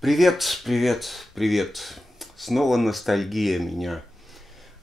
Привет, привет, привет. Снова ностальгия меня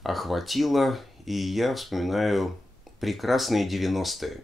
охватила, и я вспоминаю прекрасные 90-е.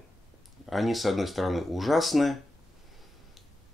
Они, с одной стороны, ужасны,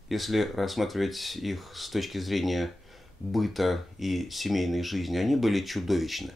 если рассматривать их с точки зрения быта и семейной жизни, они были чудовищны.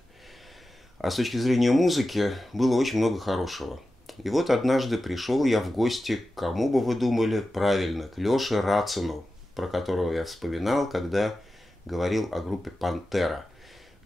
А с точки зрения музыки было очень много хорошего. И вот однажды пришел я в гости к кому бы вы думали, правильно, к Леше Рацину, про которого я вспоминал, когда говорил о группе «Пантера».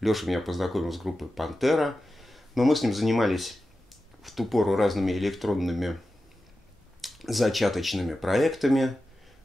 Леша меня познакомил с группой «Пантера», но мы с ним занимались в ту пору разными электронными зачаточными проектами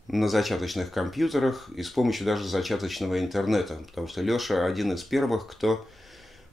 на зачаточных компьютерах и с помощью даже зачаточного интернета, потому что Леша один из первых, кто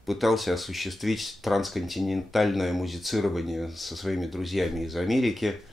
пытался осуществить трансконтинентальное музицирование со своими друзьями из Америки –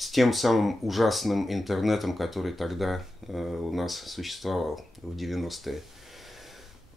с тем самым ужасным интернетом, который тогда э, у нас существовал в 90-е.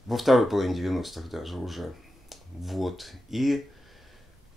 Во второй половине 90-х даже уже. Вот. И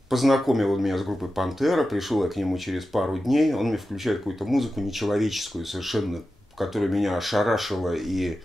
познакомил он меня с группой Пантера, пришел я к нему через пару дней, он мне включает какую-то музыку нечеловеческую совершенно, которая меня ошарашила и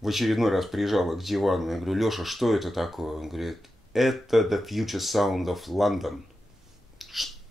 в очередной раз приезжала к дивану. Я говорю, Леша, что это такое? Он говорит, это The Future Sound of London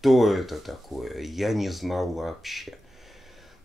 что это такое, я не знал вообще.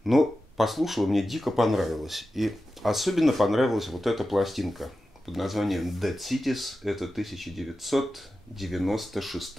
Но послушал, мне дико понравилось. И особенно понравилась вот эта пластинка под названием Dead Cities. Это 1996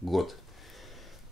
год.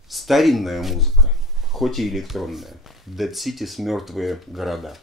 Старинная музыка, хоть и электронная. Dead Cities – мертвые города.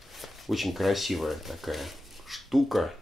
Очень красивая такая штука,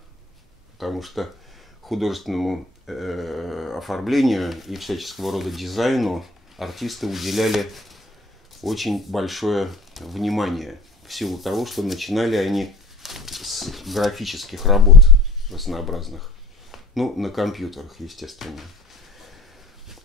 потому что художественному э, оформлению и всяческого рода дизайну артисты уделяли очень большое внимание в силу того, что начинали они с графических работ разнообразных. Ну, на компьютерах, естественно.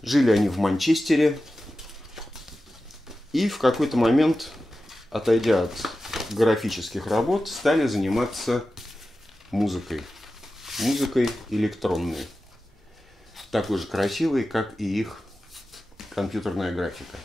Жили они в Манчестере. И в какой-то момент, отойдя от графических работ, стали заниматься музыкой. Музыкой электронной. Такой же красивой, как и их компьютерная графика.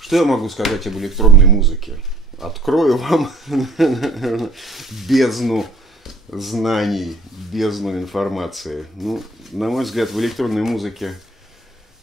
Что я могу сказать об электронной музыке? Открою вам бездну знаний, бездну информации. Ну, на мой взгляд, в электронной музыке,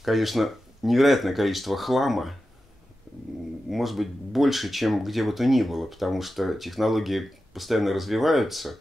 конечно, невероятное количество хлама, может быть, больше, чем где бы то ни было, потому что технологии постоянно развиваются,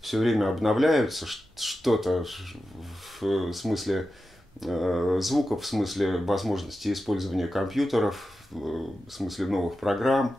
все время обновляются, что-то в смысле звуков, в смысле возможности использования компьютеров, в смысле новых программ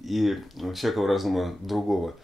и всякого разного другого.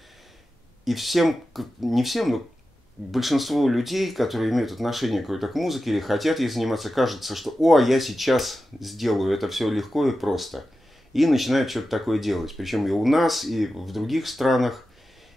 И всем, не всем, но большинству людей, которые имеют отношение какое-то к музыке или хотят ей заниматься, кажется, что «О, я сейчас сделаю это все легко и просто». И начинают что-то такое делать. Причем и у нас, и в других странах.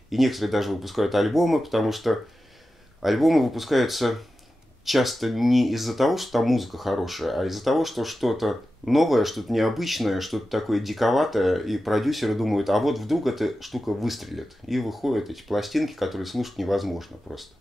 И некоторые даже выпускают альбомы, потому что альбомы выпускаются часто не из-за того, что там музыка хорошая, а из-за того, что что-то новое, что-то необычное, что-то такое диковатое, и продюсеры думают, а вот вдруг эта штука выстрелит. И выходят эти пластинки, которые слушать невозможно просто.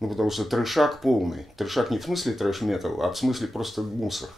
Ну, потому что трешак полный. Трешак не в смысле трэш-метал, а в смысле просто мусор.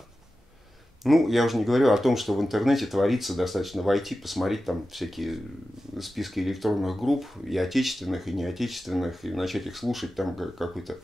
Ну, я уже не говорю о том, что в интернете творится, достаточно войти, посмотреть там всякие списки электронных групп, и отечественных, и неотечественных, и начать их слушать, там какой-то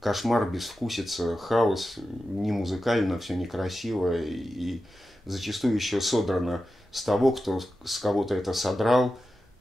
кошмар, безвкусица, хаос, не музыкально, все некрасиво и зачастую еще содрано с того, кто с кого-то это содрал,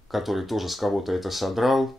который тоже с кого-то это содрал,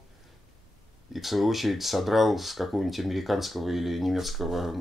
и в свою очередь содрал с какого-нибудь американского или немецкого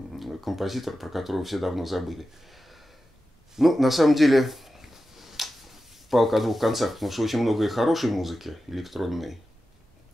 композитора, про которого все давно забыли. Ну, на самом деле, палка о двух концах, потому что очень много и хорошей музыки электронной,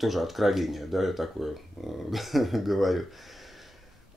тоже откровение, да, я такое э, говорю.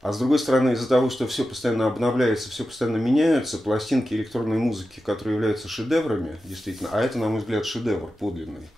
А с другой стороны, из-за того, что все постоянно обновляется, все постоянно меняется, пластинки электронной музыки, которые являются шедеврами, действительно, а это, на мой взгляд, шедевр подлинный,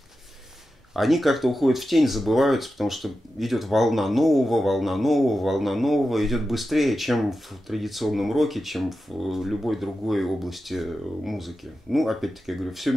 они как-то уходят в тень, забываются, потому что идет волна нового, волна нового, волна нового, идет быстрее, чем в традиционном роке, чем в любой другой области музыки. Ну, опять-таки, я говорю, все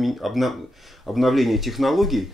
обновление технологий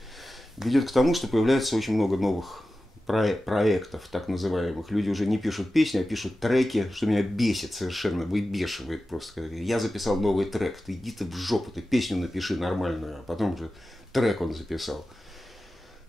ведет к тому, что появляется очень много новых проектов, так называемых. Люди уже не пишут песни, а пишут треки, что меня бесит совершенно, выбешивает просто. Я записал новый трек, ты иди ты в жопу, ты песню напиши нормальную, а потом уже трек он записал.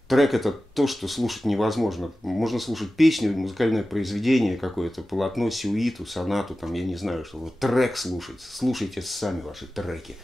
Трек это то, что слушать невозможно. Можно слушать песню, музыкальное произведение какое-то, полотно, сюиту, сонату, там, я не знаю, что. Вот трек слушать. Слушайте сами ваши треки.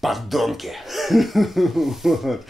Подонки!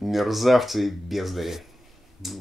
Мерзавцы и бездари.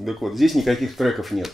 Так вот, здесь никаких треков нет.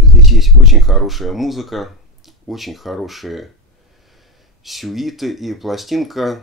Здесь есть очень хорошая музыка, очень хорошие сюиты и пластинка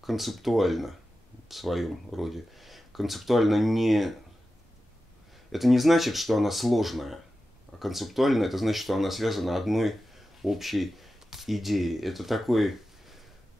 концептуальна в своем роде. Концептуально не... Это не значит, что она сложная, а концептуально это значит, что она связана одной общей идеей. Это такой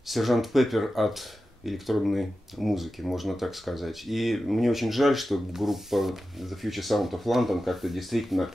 сержант Пеппер от электронной музыки, можно так сказать. И мне очень жаль, что группа The Future Sound of London как-то действительно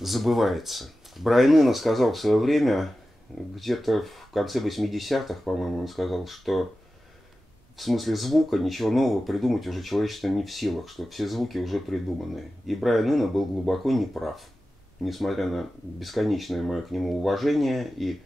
забывается. Брайан Инна сказал в свое время, где-то в конце 80-х, по-моему, он сказал, что в смысле звука ничего нового придумать уже человечество не в силах, что все звуки уже придуманы. И Брайан Инна был глубоко неправ, несмотря на бесконечное мое к нему уважение и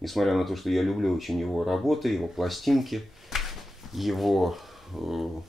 несмотря на то, что я люблю очень его работы, его пластинки, его, э,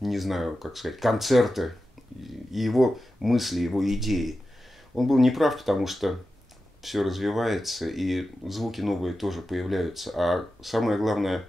не знаю, как сказать, концерты, его мысли, его идеи. Он был неправ, потому что все развивается, и звуки новые тоже появляются. А самое главное,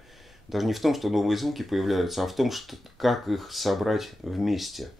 даже не в том, что новые звуки появляются, а в том, что, как их собрать вместе.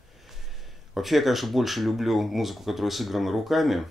Вообще, я, конечно, больше люблю музыку, которая сыграна руками,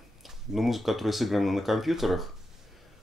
но музыка, которая сыграна на компьютерах,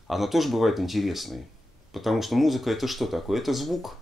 она тоже бывает интересной. Потому что музыка это что такое? Это звук.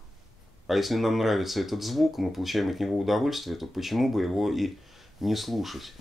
А если нам нравится этот звук, мы получаем от него удовольствие, то почему бы его и не слушать?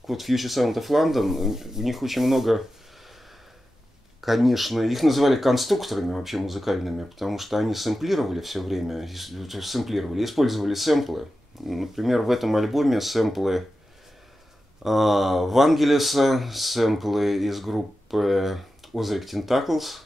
Так вот, Future Sound of London, у них очень много, конечно, их называли конструкторами вообще музыкальными, потому что они сэмплировали все время, сэмплировали, использовали сэмплы. Например, в этом альбоме сэмплы а, Вангелеса, сэмплы из группы Ozric Tentacles,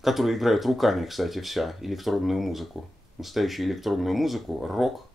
которые играют руками, кстати, вся электронную музыку, настоящую электронную музыку, рок,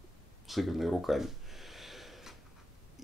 сыгранный руками.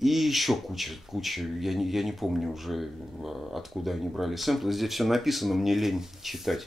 И еще куча, куча, я не, я не помню уже, а, откуда они брали сэмплы. Здесь все написано, мне лень читать.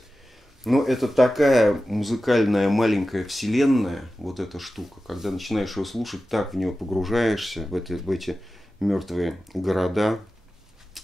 Но это такая музыкальная маленькая вселенная, вот эта штука, когда начинаешь ее слушать, так в нее погружаешься, в эти, в эти мертвые города.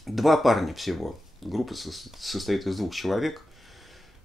Два парня всего. Группа состоит из двух человек,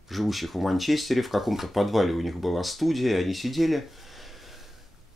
живущих в Манчестере. В каком-то подвале у них была студия, они сидели,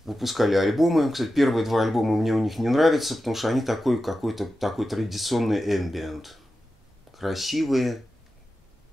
выпускали альбомы. Кстати, первые два альбома мне у них не нравятся, потому что они такой какой-то такой традиционный эмбиент. Красивые,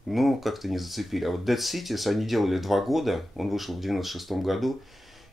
но как-то не зацепили. А вот Dead Cities они делали два года, он вышел в 96 году.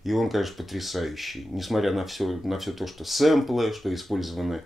И он, конечно, потрясающий. Несмотря на все, на все то, что сэмплы, что использованы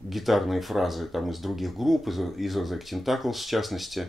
гитарные фразы там, из других групп, из, из The Tentacles в частности.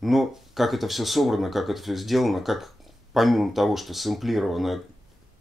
Но как это все собрано, как это все сделано, как помимо того, что сэмплировано,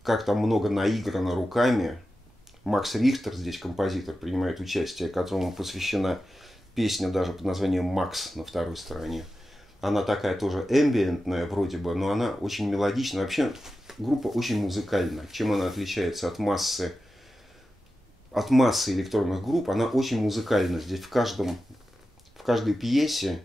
как там много наиграно руками, Макс Рихтер, здесь композитор, принимает участие, которому посвящена песня даже под названием «Макс» на второй стороне. Она такая тоже эмбиентная вроде бы, но она очень мелодичная. Вообще группа очень музыкальная. Чем она отличается от массы, от массы электронных групп? Она очень музыкальна. Здесь в, каждом, в каждой пьесе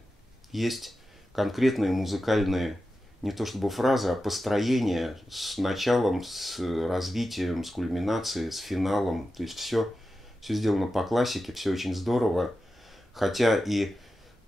есть конкретные музыкальные не то чтобы фразы, а построение с началом, с развитием, с кульминацией, с финалом. То есть все, все сделано по классике, все очень здорово. Хотя и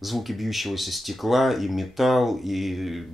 звуки бьющегося стекла, и металл, и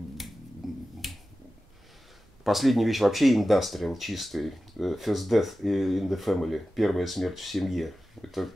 последняя вещь вообще индастриал чистый. Э, First Death in the Family. Первая смерть в семье. Это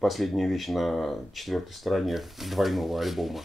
последняя вещь на четвертой стороне двойного альбома.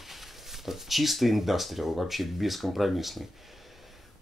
Это чистый индастриал, вообще бескомпромиссный.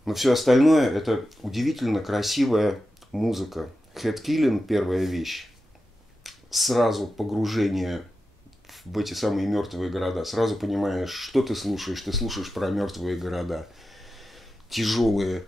Но все остальное это удивительно красивая музыка. Head Killing первая вещь. Сразу погружение в эти самые мертвые города. Сразу понимаешь, что ты слушаешь. Ты слушаешь про мертвые города. Тяжелые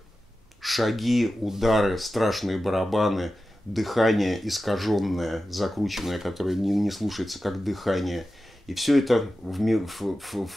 шаги, удары, страшные барабаны, дыхание искаженное, закрученное, которое не, не слушается как дыхание. И все это в, в, в, в,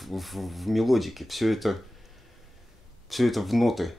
в мелодике, все это, все это в ноты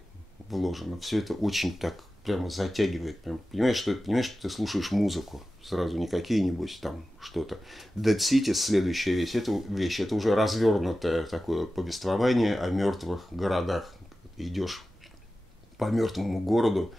вложено, все это очень так прямо затягивает. Прям, понимаешь, что, понимаешь, что ты слушаешь музыку. Сразу не какие-нибудь там что-то. Dead City, следующая вещь, это, вещь, это уже развернутое такое повествование о мертвых городах. Идешь по мертвому городу,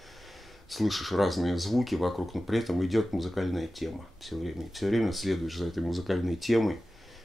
слышишь разные звуки вокруг, но при этом идет музыкальная тема все время. Все время следуешь за этой музыкальной темой.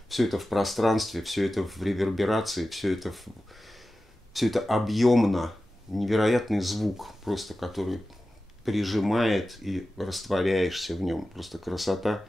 Все это в пространстве, все это в реверберации, все это, в, все это объемно, невероятный звук, просто который прижимает и растворяешься в нем. Просто красота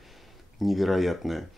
невероятная.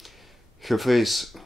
Her face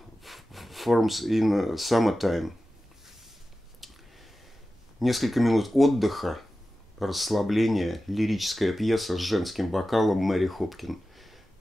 forms in summertime. Несколько минут отдыха, расслабления, лирическая пьеса с женским вокалом Мэри Хопкин.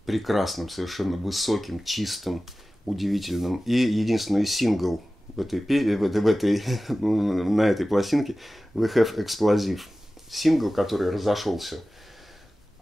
Прекрасным, совершенно высоким, чистым, удивительным. И единственный сингл в этой, в этой, в этой, на этой пластинке We Have Explosive. Сингл, который разошелся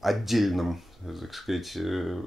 отдельным, так сказать, э,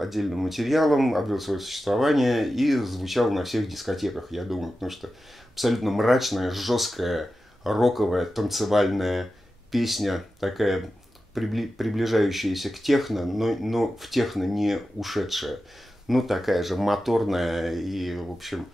отдельным материалом, обрел свое существование и звучал на всех дискотеках, я думаю, потому что абсолютно мрачная, жесткая, роковая, танцевальная песня, такая приближающаяся к техно, но, но в техно не ушедшая. Ну, такая же моторная и, в общем,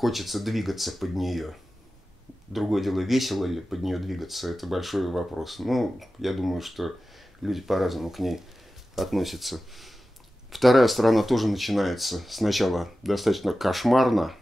хочется двигаться под нее. Другое дело, весело ли под нее двигаться, это большой вопрос. Ну, я думаю, что люди по-разному к ней относятся. Вторая сторона тоже начинается сначала достаточно кошмарно,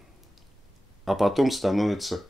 а потом становится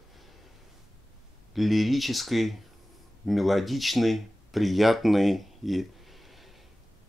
лирической, мелодичной, приятной и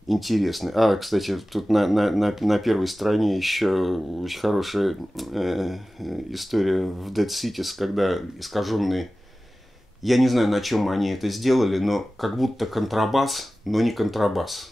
интересный. А, кстати, тут на, на, на, на первой стороне еще очень хорошая э, история в Dead Cities, когда искаженные... Я не знаю, на чем они это сделали, но как будто контрабас, но не контрабас.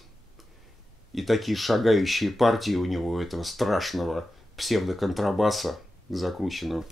И такие шагающие партии у него, этого страшного псевдоконтрабаса закрученного.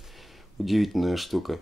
Удивительная штука.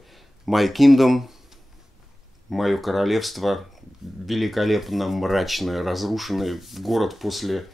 My Kingdom – мое королевство, великолепно мрачное, разрушенный город после,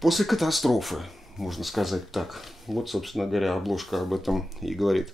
после катастрофы, можно сказать так. Вот, собственно говоря, обложка об этом и говорит.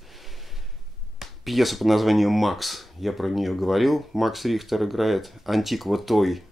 Пьеса под названием «Макс». Я про нее говорил. Макс Рихтер играет. Антиква Той.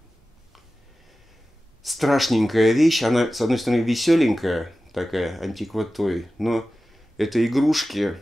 Страшненькая вещь. Она, с одной стороны, веселенькая такая, Антиква Той. Но это игрушки,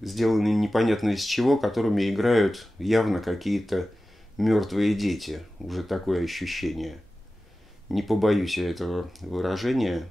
сделаны непонятно из чего, которыми играют явно какие-то мертвые дети. Уже такое ощущение. Не побоюсь я этого выражения,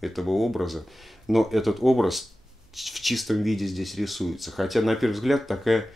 этого образа. Но этот образ в чистом виде здесь рисуется. Хотя, на первый взгляд, такая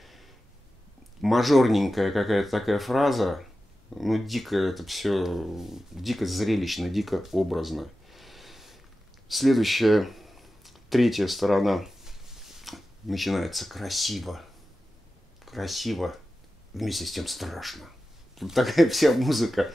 мажорненькая какая-то такая фраза, ну, дико это все, дико зрелищно, дико образно. Следующая, третья сторона – начинается красиво. Красиво, вместе с тем страшно. Тут такая вся музыка,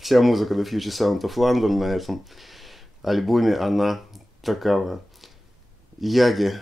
вся музыка The Future Sound of London на этом альбоме, она такова. Яги,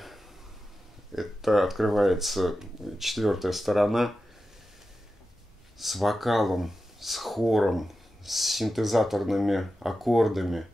это открывается четвертая сторона с вокалом, с хором, с синтезаторными аккордами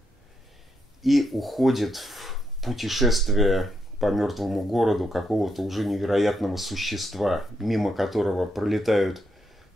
и уходит в путешествие по мертвому городу какого-то уже невероятного существа, мимо которого пролетают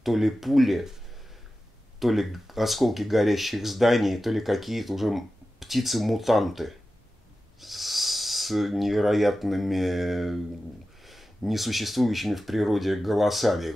то ли пули, то ли осколки горящих зданий, то ли какие-то уже птицы-мутанты с невероятными несуществующими в природе голосами.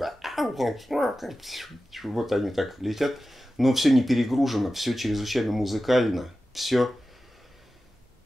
Вот они так летят. Но все не перегружено, все чрезвычайно музыкально, все,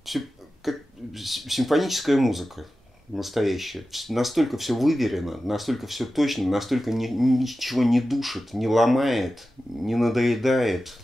все как симфоническая музыка настоящая. Настолько все выверено, настолько все точно, настолько ни, ничего не душит, не ломает, не надоедает.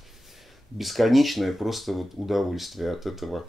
Бесконечное просто вот удовольствие от этого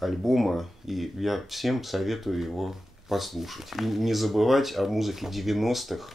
альбома. И я всем советую его послушать. И не забывать о музыке 90-х,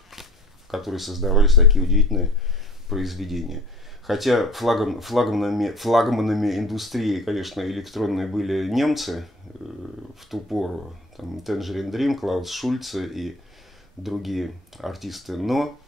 в которой создавались такие удивительные произведения. Хотя флагом, флагманами, флагманами индустрии, конечно, электронные были немцы э, в ту пору. Там Tangerine Dream, Клаус Шульце и другие артисты. Но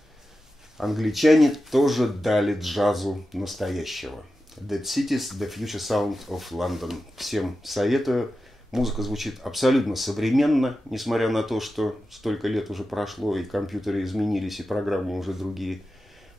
англичане тоже дали джазу настоящего. Dead Cities, The Future Sound of London. Всем советую. Музыка звучит абсолютно современно, несмотря на то, что столько лет уже прошло, и компьютеры изменились, и программы уже другие –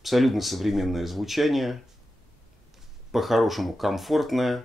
абсолютно современное звучание, по-хорошему комфортное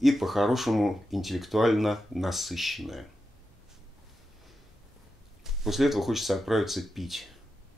и по-хорошему интеллектуально насыщенное. После этого хочется отправиться пить.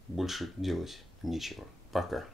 Больше делать нечего. Пока.